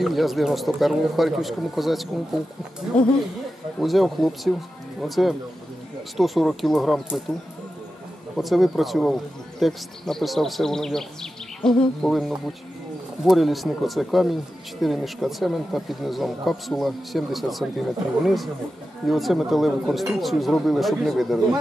Я з 91-го в Харківському козацькому полку. Узяв хлопців. Оце 140 кілограм плиту. Оце випрацював текст, написав все воно як повинно бути. Боря лісник оце камінь, 4 мішка цемента, під низом капсула, 70 см вниз. І оце металеву конструкцію зробили, щоб не видерли.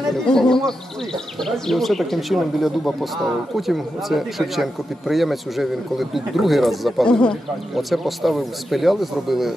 І оце таким чином біля дуба поставив. Потім оце Шевченко, підприємець, уже він коли дуб другий раз запалив. Оце поставив, спиляли, зробили.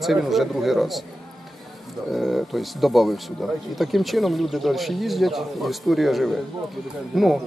Це він вже другий раз. Е, Тобто додав сюди. І таким чином люди далі їздять, історія живе. Ну,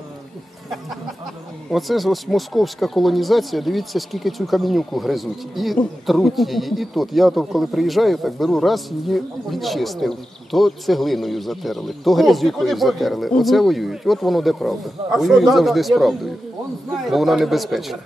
Оце ось московська колонізація. Дивіться, скільки цю камінюку гризуть. І труть її, і тут. Я то, коли приїжджаю, так беру раз, її відчистив. То цеглиною затерли, то грязюкою затерли. Оце воюють. От воно де правда. Воюють завжди з правдою, бо вона небезпечна.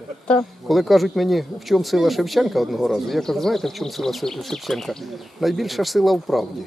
Коли кажуть мені, в чому сила Шевченка одного разу, я кажу, знаєте, в чому сила Шевченка? Найбільша сила в правді.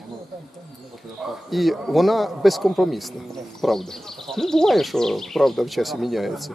І вона безкомпромісна, правда. Ну, буває, що правда в часі міняється.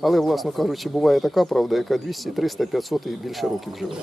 Але, власно кажучи, буває така правда, яка 200, 300, 500 і більше років живе.